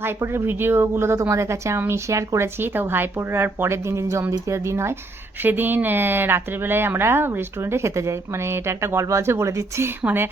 ভাইপোটার ভিডিওগুলো তো তোমাদের কাছে আমি শেয়ার করেছি। তো ভাইপোটার পরের দিন জম দ্বিতীয় দিন হয়, সেদিন রাত্রেবেলায় আমরা রেস্টুরেন্টে খেতে যাই। মানে এটা একটা গল্প আছে বলে দিচ্ছি। মানে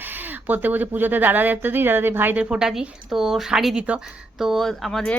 প্রত্যেক বছর পুজোতে দাদাদের তো দিই, দাদাদের ভাইদের ফোটা দিই, তো শাড়ি দিত। তো আমাদের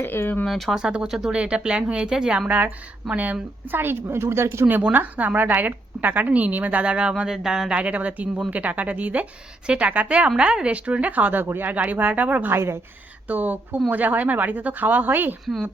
ছ, সাত বছর ধরে এটা প্ল্যান হয়েছে যে আমরা আর মানে শাড়ি চুড়িদার কিছু নেব না। আমরা ডাইরেক্ট টাকাটা নিয়ে নিই মানে দাদারা আমাদের ডাইরেক্ট আমাদের তিন বোনকে টাকাটা দিয়ে দেয়। সেই টাকাতে আমরা রেস্টুরেন্টে খাওয়া দাওয়া করি। আর গাড়ি ভাড়াটা আবার ভাই দেয়। তো খুব মজা হয়। আমার বাড়িতে তো খাওয়া হয়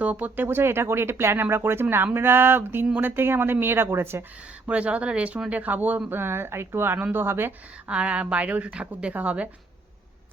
তো প্রত্যেক বছর এটা করি, এটা প্ল্যান আমরা করেছি। মানে আমরা দিন মনের থেকে আমাদের মেয়েরা করেছে। বলে চলো তাহলে রেস্টুরেন্টে খাব আর একটু আনন্দ হবে। আর বাইরেও একটু ঠাকুর দেখা হবে।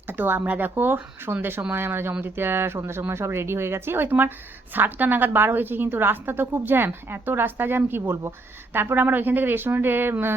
তো আমরা দেখো সন্ধ্যের সময় আমরা জমদিতে সন্ধ্যের সময় সব রেডি হয়ে গেছি। ওই তোমার সাতটা নাগাদ বার হয়েছি, কিন্তু রাস্তা তো খুব জ্যাম এত রাস্তা জ্যাম কি বলব? তারপর আমরা ওইখান থেকে রেস্টুরেন্টে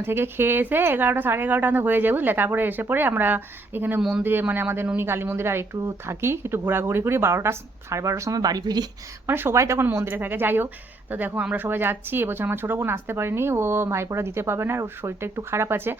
থেকে খেয়ে এসে এগারোটা, সাড়ে এগারোটা হয়ে যায়, বুঝলে? তারপরে এসে পরে আমরা এখানে মন্দিরে মানে আমাদের নুনি কালী মন্দিরে আর একটু থাকি, একটু ঘোরাঘুরি করি। বারোটা, সাড়ে বারোটার সময় বাড়ি ফিরি। মানে সবাই তখন মন্দিরে থাকে, যাই হোক। তো দেখো আমরা সবাই যাচ্ছি। এবছর আমার ছোটো বোন আসতে পারেনি, ও ভাইপোরা দিতে পারবে না ওর শরীরটা একটু খারাপ আছে।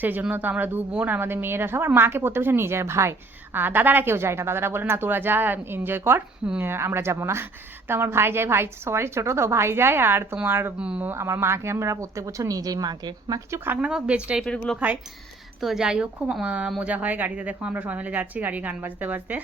সেই জন্য তো আমরা দু বোন, আমাদের মেয়েরা সব, আর মাকে প্রত্যেক বছর নিয়ে যায়, ভাই। আর দাদারা কেউ যায় না। দাদারা বলে, না, তোরা যা এনজয় কর আমরা যাব না। তো আমার ভাই যায়, ভাই সবাই ছোটো, তো ভাই যায় আর তোমার আমার মাকে আমরা প্রত্যেক বছর নিয়ে যাই মাকে। মা কিছু খাক না ভেজ টাইপেরগুলো খাই তো যাই হোক, খুব মজা হয় গাড়িতে। দেখো, আমরা সবাই মিলে যাচ্ছি গাড়ি গান বাজতে বাজতে।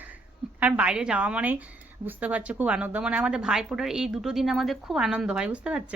আর বাইরে যাওয়া মানেই বুঝতে পারছ, খুব আনন্দ। মানে আমাদের ভাইফোঁটার এই দুটো দিন আমাদের খুব আনন্দ হয়, বুঝতে পারছ?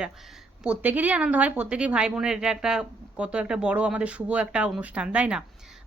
প্রত্যেকেরই আনন্দ হয় প্রত্যেকেই ভাই বোনের এটা একটা কত একটা বড় আমাদের শুভ একটা অনুষ্ঠান, তাই না?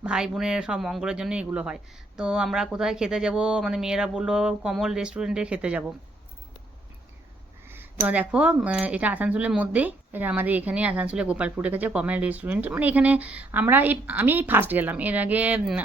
ভাই বোনের সব মঙ্গলের জন্য এগুলো হয়। তো আমরা কোথায় খেতে যাব? মানে মেয়েরা বলল, কমল রেস্টুরেন্টে খেতে যাব। তো দেখো এটা আসানসোলের মধ্যেই। এটা আমাদের এখানে আসানসোলে গোপালপুরে কাছে কমল রেস্টুরেন্ট মানে এখানে আমরা এই, আমি ফার্স্ট গেলাম। এর আগে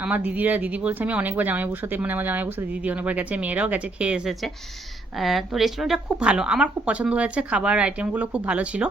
আমার দিদিরা, দিদি বলছে আমি অনেকবার জামাইবুর সাথে মানে আমার জামাইবুর সাথে দিদি অনেকবার গেছে, মেয়েরাও গেছে, খেয়ে এসেছে। তো রেস্টুরেন্টটা খুব ভালো। আমার খুব পছন্দ হয়েছে, খাবার আইটেমগুলো খুব ভালো ছিল।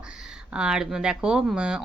আর দেখো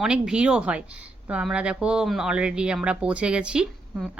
অনেক ভিড়ও হয়। তো আমরা দেখো অলরেডি আমরা পৌঁছে গেছি।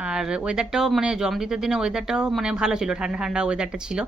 আর ওয়েদারটাও মানে জমদিতের দিনে ওয়েদারটাও মানে ভালো ছিল। ঠান্ডা ঠান্ডা ওয়েদারটা ছিল।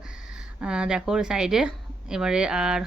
দেখো সাইডে এবারে আর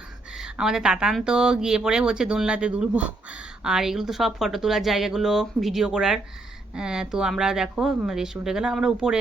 আমাদের তাতান তো গিয়ে পড়ে বলছে দোলনাতে দুলবো। আর এগুলো তো সব ফটো তোলার জায়গাগুলো ভিডিও করার। তো আমরা দেখো রেস্টুরেন্টে গেলাম আমরা উপরে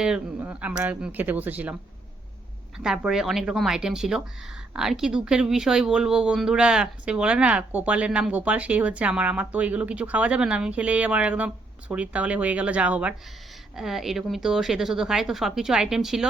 আমরা খেতে বসেছিলাম। তারপরে অনেক রকম আইটেম ছিল। আর কি দুঃখের বিষয় বলব বন্ধুরা, সে বলে না, গোপালের নাম গোপাল সেই হচ্ছে আমার। আমার তো এগুলো কিছু খাওয়া যাবে না, আমি খেলেই আমার একদম শরীর তাহলে হয়ে গেল যা হবার। এরকমই তো সেদ্ধ সেদ্ধ খায়, তো সব কিছু আইটেম ছিল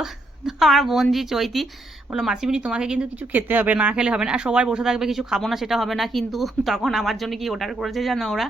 আমার বোনজি চৈতি, বলল মাসিমিনি তোমাকে কিন্তু কিছু খেতে হবে না, খেলে হবে না, আর সবাই বসে থাকবে, কিছু খাব না, সেটা হবে না। কিন্তু তখন আমার জন্য কি অর্ডার করেছে জানো ওরা?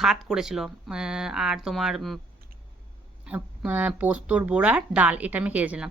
ভাত করেছিল। আর তোমার পোস্তর বড়া ডাল, এটা আমি খেয়েছিলাম।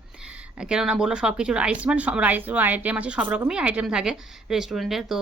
কেননা বলল সব কিছু রাইস মানে সব রাইস আইটেম আছে, সব রকমই আইটেম থাকে রেস্টুরেন্টে তো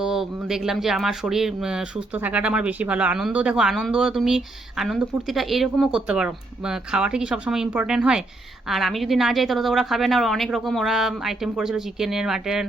দেখলাম যে আমার শরীর সুস্থ থাকাটা আমার বেশি ভালো। আনন্দ, দেখো আনন্দ তুমি, আনন্দ ফুর্তিটা এরকমও করতে পারো। খাওয়াটা কি সবসময় ইম্পর্টেন্ট হয়? আর আমি যদি না যাই, তাহলে তো ওরা খাবে না। ওরা অনেক রকম ওরা আইটেম করেছিল চিকেনের মাটন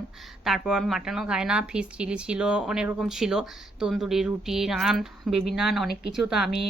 তারপর মাটনও খায় না। ফিশ চিলি ছিল, অনেক রকম ছিল। তন্দুরি, রুটি, নান বেবি নান অনেক কিছু তো আমি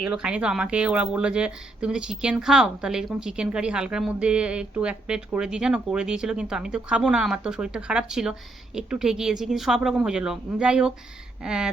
এগুলো খাইনি। তো আমাকে ওরা বলল যে, তুমি তো চিকেন খাও, তাহলে এরকম চিকেন কারি হালকার মধ্যে একটু এক প্লেট করে দিয়ে জানো? করে দিয়েছিল, কিন্তু আমি তো খাব না, আমার তো শরীরটা খারাপ ছিল। একটু ঠেকিয়েছি, কিন্তু সব রকম হয়েছিল যাই হোক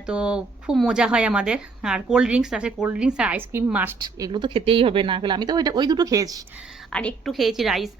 তো খুব মজা হয় আমাদের। আর কোল্ড ড্রিঙ্কস আছে কোল্ড ড্রিঙ্কস আর আইসক্রিম মাস্ট এগুলো তো খেতেই হবে না। আমি তো ওইটা, ওই দুটো খেয়েছি। আর একটু খেয়েছি রাইস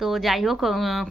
তো যাই হোক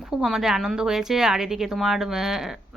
খুব আমাদের আনন্দ হয়েছে। আর এদিকে তোমার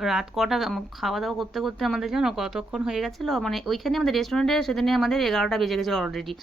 রাত কটা খাওয়া দাওয়া করতে করতে আমাদের জানো, কতক্ষণ হয়ে গেছিল? মানে ওইখানে আমাদের রেস্টুরেন্টে সেদিনে আমাদের এগারোটা বেজে গেছিল অলরেডি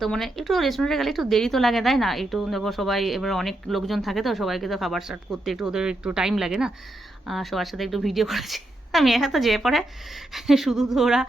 তো মানে একটু রেস্টুরেন্টে গেলে একটু দেরি তো লাগে, তাই না? একটু দেখো সবাই, এবার অনেক লোকজন থাকে তো, সবাইকে তো খাবার স্টার্ট করতে একটু ওদের একটু টাইম লাগে না। সবার সাথে একটু ভিডিও করেছি। মেয়েরা তো যেয়ে পড়ে। শুধু তো ওরা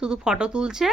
শুধু ফটো তুলছে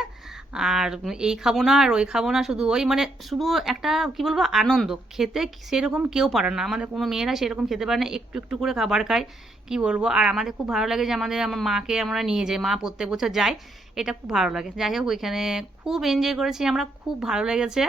আর এই খাব না আর ওই খাব না, শুধু ওই মানে শুধু একটা কি বলব আনন্দ। খেতে সেরকম কেউ পারে না। আমাদের কোনো মেয়েরা সেরকম খেতে পারে না। একটু একটু করে খাবার খায়, কি বলব? আর আমাদের খুব ভালো লাগে যে আমাদের আমার মাকে আমরা নিয়ে যাই। মা প্রত্যেক বছর যায়। এটা খুব ভালো লাগে। যাই হোক, ওইখানে খুব এনজয় করেছি। আমরা খুব ভালো লেগেছে।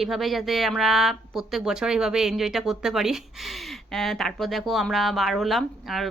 এইভাবে যাতে আমরা প্রত্যেক বছর এইভাবে এনজয়টা করতে পারি। তারপর দেখো আমরা বার হলাম। আর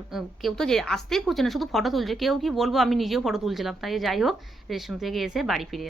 কেউ তো যে আসতেই খুঁজছে না, শুধু ফটো তুলছে। কেউ কি বলব, আমি নিজেও ফটো তুলছিলাম। তাই যাই হোক রেশন থেকে এসে বাড়ি ফিরে